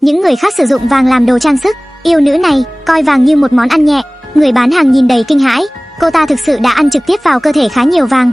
Những người khác sử dụng vàng làm đồ trang sức, yêu nữ này coi vàng như một món ăn nhẹ, người bán hàng nhìn đầy kinh hãi, cô ta thực sự đã ăn trực tiếp vào cơ thể khá nhiều vàng.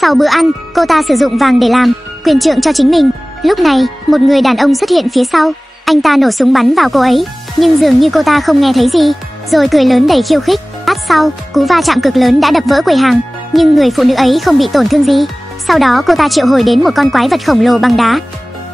Sau bữa ăn, cô ta sử dụng vàng để làm quyền trượng cho chính mình. Lúc này, một người đàn ông xuất hiện phía sau, anh ta nổ súng bắn vào cô ấy, nhưng dường như cô ta không nghe thấy gì, rồi cười lớn đầy khiêu khích. Át sau, cú va chạm cực lớn đã đập vỡ quầy hàng, nhưng người phụ nữ ấy không bị tổn thương gì. Sau đó cô ta triệu hồi đến một con quái vật khổng lồ bằng đá.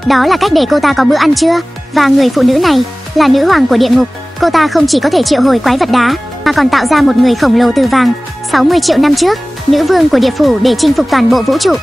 Đó là cách để cô ta có bữa ăn trưa, và người phụ nữ này là nữ hoàng của địa ngục. Cô ta không chỉ có thể triệu hồi quái vật đá, mà còn tạo ra một người khổng lồ từ vàng. 60 triệu năm trước, nữ vương của địa phủ để chinh phục toàn bộ vũ trụ.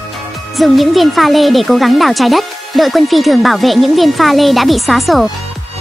Dùng những viên pha lê để cố gắng đào trái đất, đội quân phi thường bảo vệ những viên pha lê đã bị xóa sổ.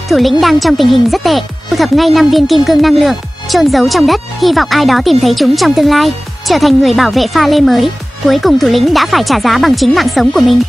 Thủ lĩnh đang trong tình hình rất tệ, thu thập ngay 5 viên kim cương năng lượng, chôn giấu trong đất, hy vọng ai đó tìm thấy chúng trong tương lai, trở thành người bảo vệ pha lê mới. Cuối cùng thủ lĩnh đã phải trả giá bằng chính mạng sống của mình.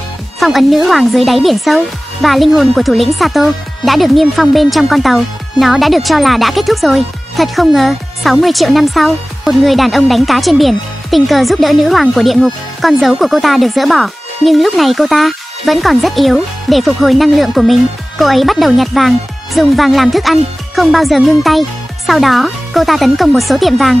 Phong ấn nữ hoàng dưới đáy biển sâu và linh hồn của thủ lĩnh Sato đã được niêm phong bên trong con tàu. Nó đã được cho là đã kết thúc rồi. Thật không ngờ, 60 triệu năm sau, một người đàn ông đánh cá trên biển, tình cờ giúp đỡ nữ hoàng của địa ngục, con dấu của cô ta được dỡ bỏ. Nhưng lúc này cô ta vẫn còn rất yếu, để phục hồi năng lượng của mình, cô ấy bắt đầu nhặt vàng, dùng vàng làm thức ăn, không bao giờ ngưng tay. Sau đó, cô ta tấn công một số tiệm vàng,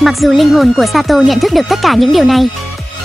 mặc dù linh hồn của Sato nhận thức được tất cả những điều này,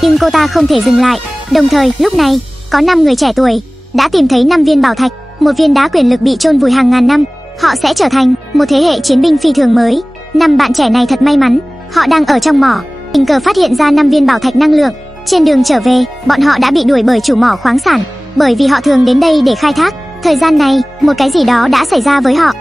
nhưng cô ta không thể dừng lại. Đồng thời, lúc này, có 5 người trẻ tuổi đã tìm thấy 5 viên bảo thạch, một viên đá quyền lực bị chôn vùi hàng ngàn năm. Họ sẽ trở thành một thế hệ chiến binh phi thường mới. Năm bạn trẻ này thật may mắn, họ đang ở trong mỏ, tình cờ phát hiện ra 5 viên bảo thạch năng lượng. Trên đường trở về, bọn họ đã bị đuổi bởi chủ mỏ khoáng sản, bởi vì họ thường đến đây để khai thác. Thời gian này, một cái gì đó đã xảy ra với họ.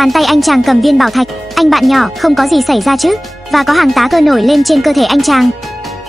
Bàn tay anh chàng cầm viên bảo thạch, anh bạn nhỏ, không có gì xảy ra chứ? Và có hàng tá cơ nổi lên trên cơ thể anh chàng.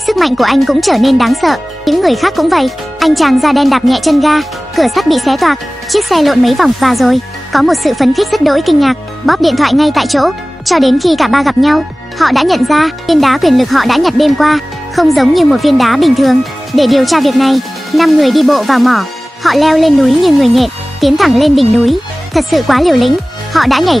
Sức mạnh của anh cũng trở nên đáng sợ, những người khác cũng vậy. Anh chàng da đen đạp nhẹ chân ga, cửa sắt bị xé toạc, chiếc xe lộn mấy vòng và rồi, có một sự phấn khích rất đỗi kinh ngạc, bóp điện thoại ngay tại chỗ, cho đến khi cả ba gặp nhau, họ đã nhận ra viên đá quyền lực họ đã nhặt đêm qua không giống như một viên đá bình thường. Để điều tra việc này, năm người đi bộ vào mỏ, họ leo lên núi như người nhện, tiến thẳng lên đỉnh núi. Thật sự quá liều lĩnh, họ đã nhảy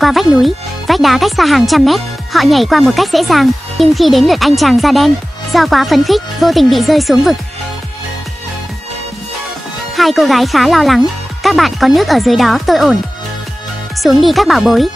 qua vách núi, vách đá cách xa hàng trăm mét, họ nhảy qua một cách dễ dàng, nhưng khi đến lượt anh chàng da đen, do quá phấn khích, vô tình bị rơi xuống vực. Hai cô gái khá lo lắng, các bạn có nước ở dưới đó, tôi ổn. Xuống đi các bảo bối.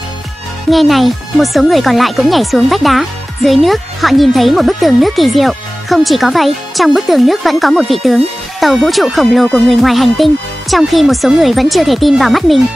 Nghe này, một số người còn lại cũng nhảy xuống vách đá. Dưới nước, họ nhìn thấy một bức tường nước kỳ diệu. Không chỉ có vậy, trong bức tường nước vẫn có một vị tướng, tàu vũ trụ khổng lồ của người ngoài hành tinh, trong khi một số người vẫn chưa thể tin vào mắt mình.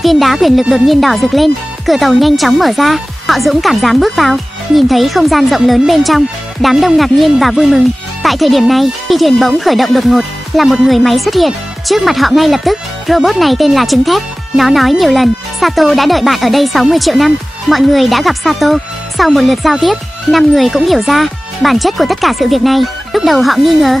Viên đá quyền lực đột nhiên đỏ rực lên, cửa tàu nhanh chóng mở ra, họ dũng cảm dám bước vào, nhìn thấy không gian rộng lớn bên trong, đám đông ngạc nhiên và vui mừng. Tại thời điểm này, phi thuyền bỗng khởi động đột ngột, là một người máy xuất hiện, trước mặt họ ngay lập tức, robot này tên là trứng thép. Nó nói nhiều lần, Sato đã đợi bạn ở đây 60 triệu năm, mọi người đã gặp Sato. Sau một lượt giao tiếp, năm người cũng hiểu ra bản chất của tất cả sự việc này. Lúc đầu họ nghi ngờ,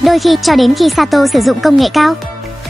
đôi khi cho đến khi Sato sử dụng công nghệ cao.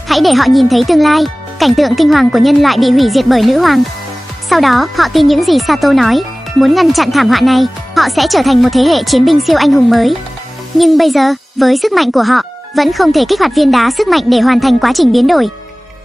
Hãy để họ nhìn thấy tương lai, cảnh tượng kinh hoàng của nhân loại bị hủy diệt bởi nữ hoàng. Sau đó, họ tin những gì Sato nói, muốn ngăn chặn thảm họa này, họ sẽ trở thành một thế hệ chiến binh siêu anh hùng mới. Nhưng bây giờ, với sức mạnh của họ, vẫn không thể kích hoạt viên đá sức mạnh để hoàn thành quá trình biến đổi.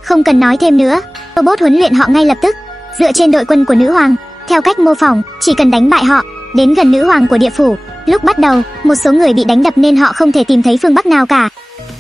Không cần nói thêm nữa, robot huấn luyện họ ngay lập tức, dựa trên đội quân của nữ hoàng, theo cách mô phỏng, chỉ cần đánh bại họ, đến gần nữ hoàng của địa phủ. Lúc bắt đầu, một số người bị đánh đập nên họ không thể tìm thấy phương bắc nào cả.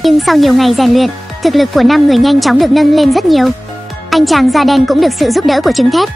Nhưng sau nhiều ngày rèn luyện, thực lực của năm người nhanh chóng được nâng lên rất nhiều. Anh chàng da đen cũng được sự giúp đỡ của trứng thép.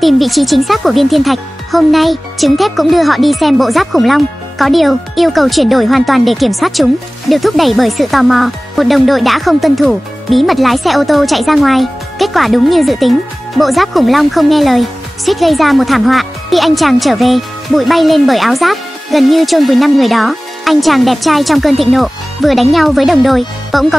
Tìm vị trí chính xác của viên thiên thạch, hôm nay, trứng thép cũng đưa họ đi xem bộ giáp khủng long. Có điều, yêu cầu chuyển đổi hoàn toàn để kiểm soát chúng, được thúc đẩy bởi sự tò mò, một đồng đội đã không tuân thủ, bí mật lái xe ô tô chạy ra ngoài. Kết quả đúng như dự tính, bộ giáp khủng long không nghe lời, suýt gây ra một thảm họa. Khi anh chàng trở về, bụi bay lên bởi áo giáp, gần như chôn vùi năm người đó. Anh chàng đẹp trai trong cơn thịnh nộ, vừa đánh nhau với đồng đội, bỗng có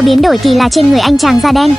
biến đổi kỳ lạ trên người anh chàng da đen.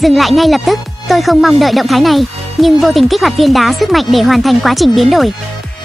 Dừng lại ngay lập tức, tôi không mong đợi động thái này, nhưng vô tình kích hoạt viên đá sức mạnh để hoàn thành quá trình biến đổi.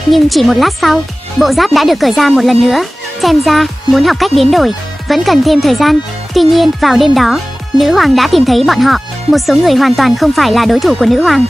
Nhưng chỉ một lát sau, bộ giáp đã được cởi ra một lần nữa. Xem ra, muốn học cách biến đổi, vẫn cần thêm thời gian. Tuy nhiên, vào đêm đó, nữ hoàng đã tìm thấy bọn họ. Một số người hoàn toàn không phải là đối thủ của nữ hoàng.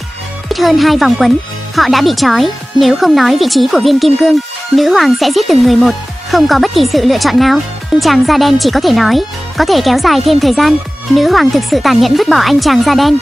Ít hơn hai vòng quấn, họ đã bị trói. Nếu không nói vị trí của viên kim cương, nữ hoàng sẽ giết từng người một, không có bất kỳ sự lựa chọn nào. Anh chàng da đen chỉ có thể nói, có thể kéo dài thêm thời gian. Nữ hoàng thực sự tàn nhẫn vứt bỏ anh chàng da đen.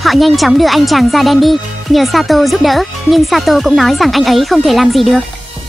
Họ nhanh chóng đưa anh chàng da đen đi, nhờ Sato giúp đỡ, nhưng Sato cũng nói rằng anh ấy không thể làm gì được.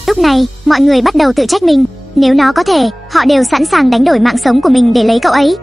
Lúc này, mọi người bắt đầu tự trách mình. Nếu nó có thể, họ đều sẵn sàng đánh đổi mạng sống của mình để lấy cậu ấy.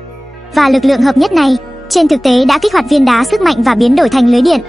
Và lực lượng hợp nhất này, trên thực tế đã kích hoạt viên đá sức mạnh và biến đổi thành lưới điện.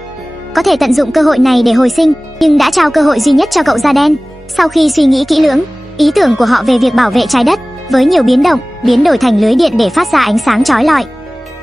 Có thể tận dụng cơ hội này để hồi sinh, nhưng đã trao cơ hội duy nhất cho cậu da đen. Sau khi suy nghĩ kỹ lưỡng, ý tưởng của họ về việc bảo vệ trái đất với nhiều biến động, biến đổi thành lưới điện để phát ra ánh sáng chói lọi.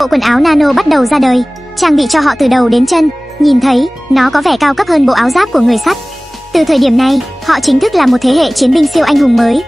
Bộ quần áo nano bắt đầu ra đời, trang bị cho họ từ đầu đến chân, nhìn thấy nó có vẻ cao cấp hơn bộ áo giáp của người sắt. Từ thời điểm này, họ chính thức là một thế hệ chiến binh siêu anh hùng mới.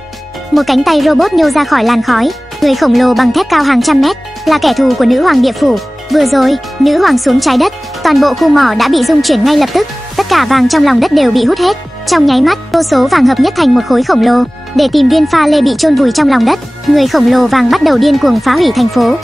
Một cánh tay robot nhô ra khỏi làn khói, người khổng lồ bằng thép cao hàng trăm mét, là kẻ thù của nữ hoàng địa phủ. Vừa rồi, nữ hoàng xuống trái đất, toàn bộ khu mỏ đã bị rung chuyển ngay lập tức, tất cả vàng trong lòng đất đều bị hút hết. Trong nháy mắt, vô số vàng hợp nhất thành một khối khổng lồ, để tìm viên pha lê bị chôn vùi trong lòng đất, người khổng lồ vàng bắt đầu điên cuồng phá hủy thành phố.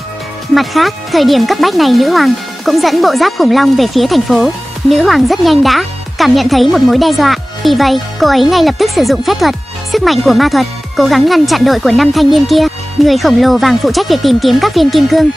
Mặt khác, thời điểm cấp bách này nữ hoàng cũng dẫn bộ giáp khủng long về phía thành phố. Nữ hoàng rất nhanh đã cảm nhận thấy một mối đe dọa, vì vậy, cô ấy ngay lập tức sử dụng phép thuật, sức mạnh của ma thuật, cố gắng ngăn chặn đội của năm thanh niên kia. Người khổng lồ vàng phụ trách việc tìm kiếm các viên kim cương.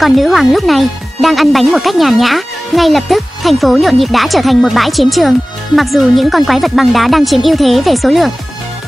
Còn nữ hoàng lúc này đang ăn bánh một cách nhàn nhã, ngay lập tức, thành phố nhộn nhịp đã trở thành một bãi chiến trường. Mặc dù những con quái vật bằng đá đang chiếm ưu thế về số lượng,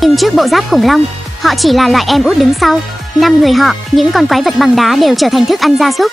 nhưng trước bộ giáp khủng long, họ chỉ là loại em út đứng sau. Năm người họ, những con quái vật bằng đá đều trở thành thức ăn gia súc.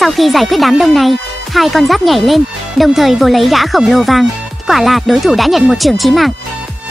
Sau khi giải quyết đám đông này, hai con giáp nhảy lên, đồng thời vồ lấy gã khổng lồ vàng. Quả là đối thủ đã nhận một trưởng chí mạng.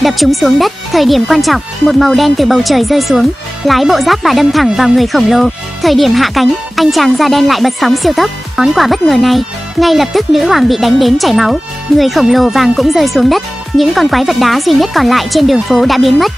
Đập chúng xuống đất, thời điểm quan trọng, một màu đen từ bầu trời rơi xuống, lái bộ giáp và đâm thẳng vào người khổng lồ. Thời điểm hạ cánh, anh chàng da đen lại bật sóng siêu tốc, món quà bất ngờ này, ngay lập tức nữ hoàng bị đánh đến chảy máu, người khổng lồ vàng cũng rơi xuống đất, những con quái vật đá duy nhất còn lại trên đường phố đã biến mất.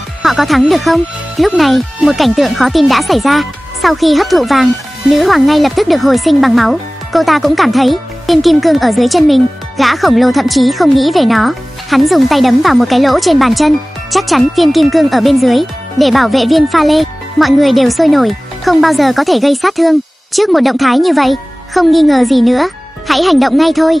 Họ có thắng được không? Lúc này, một cảnh tượng khó tin đã xảy ra. Sau khi hấp thụ vàng, nữ hoàng ngay lập tức được hồi sinh bằng máu. Cô ta cũng cảm thấy viên kim cương ở dưới chân mình, gã khổng lồ thậm chí không nghĩ về nó. Hắn dùng tay đấm vào một cái lỗ trên bàn chân, chắc chắn viên kim cương ở bên dưới để bảo vệ viên pha lê. Mọi người đều sôi nổi, không bao giờ có thể gây sát thương. Trước một động thái như vậy, không nghi ngờ gì nữa, hãy hành động ngay thôi.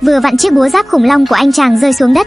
Vừa vặn chiếc búa giáp khủng long của anh chàng rơi xuống đất.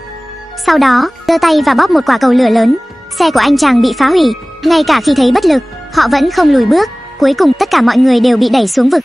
Sau đó, giơ tay và bóp một quả cầu lửa lớn, xe của anh chàng bị phá hủy ngay cả khi thấy bất lực họ vẫn không lùi bước cuối cùng tất cả mọi người đều bị đẩy xuống vực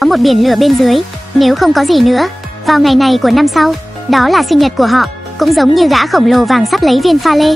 có một biển lửa bên dưới nếu không có gì nữa vào ngày này của năm sau đó là sinh nhật của họ cũng giống như gã khổng lồ vàng sắp lấy viên pha lê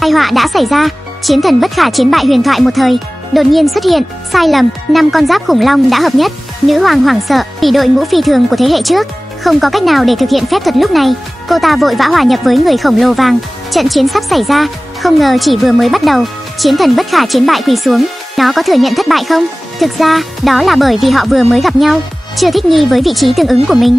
tai họa đã xảy ra chiến thần bất khả chiến bại huyền thoại một thời đột nhiên xuất hiện sai lầm năm con giáp khủng long đã hợp nhất nữ hoàng hoảng sợ vì đội ngũ phi thường của thế hệ trước không có cách nào để thực hiện phép thuật lúc này cô ta vội vã hòa nhập với người khổng lồ vàng trận chiến sắp xảy ra không ngờ chỉ vừa mới bắt đầu, chiến thần bất khả chiến bại quỳ xuống, nó có thừa nhận thất bại không? Thực ra, đó là bởi vì họ vừa mới gặp nhau, chưa thích nghi với vị trí tương ứng của mình.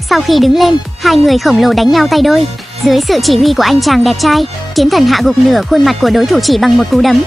Sau khi đứng lên, hai người khổng lồ đánh nhau tay đôi. Dưới sự chỉ huy của anh chàng đẹp trai, chiến thần hạ gục nửa khuôn mặt của đối thủ chỉ bằng một cú đấm.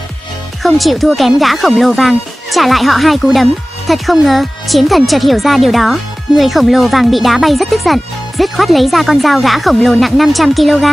Không chịu thua kém gã khổng lồ vàng, trả lại họ hai cú đấm. Thật không ngờ, chiến thần chợt hiểu ra điều đó. Người khổng lồ vàng bị đá bay rất tức giận, dứt khoát lấy ra con dao gã khổng lồ nặng 500 kg.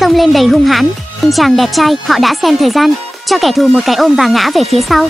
Xông lên đầy hung hãn, anh chàng đẹp trai, họ đã xem thời gian, cho kẻ thù một cái ôm và ngã về phía sau.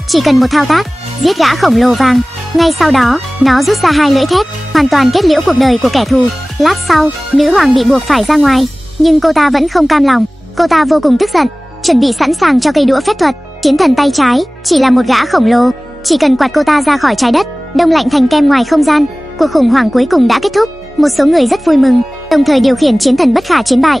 Chỉ cần một thao tác, giết gã khổng lồ vàng. Ngay sau đó, nó rút ra hai lưỡi thép, hoàn toàn kết liễu cuộc đời của kẻ thù. Lát sau, nữ hoàng bị buộc phải ra ngoài, nhưng cô ta vẫn không cam lòng. Cô ta vô cùng tức giận, chuẩn bị sẵn sàng cho cây đũa phép thuật. Chiến thần tay trái chỉ là một gã khổng lồ, chỉ cần quạt cô ta ra khỏi trái đất, đông lạnh thành kem ngoài không gian. Cuộc khủng hoảng cuối cùng đã kết thúc một số người rất vui mừng, đồng thời điều khiển chiến thần bất khả chiến bại,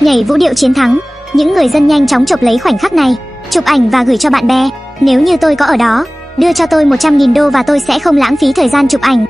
nhảy vũ điệu chiến thắng. Những người dân nhanh chóng chụp lấy khoảnh khắc này, chụp ảnh và gửi cho bạn bè. Nếu như tôi có ở đó, đưa cho tôi 100.000 đô và tôi sẽ không lãng phí thời gian chụp ảnh.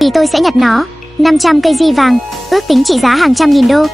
Vì tôi sẽ nhặt nó, 500 cây di vàng, ước tính trị giá hàng trăm nghìn đô.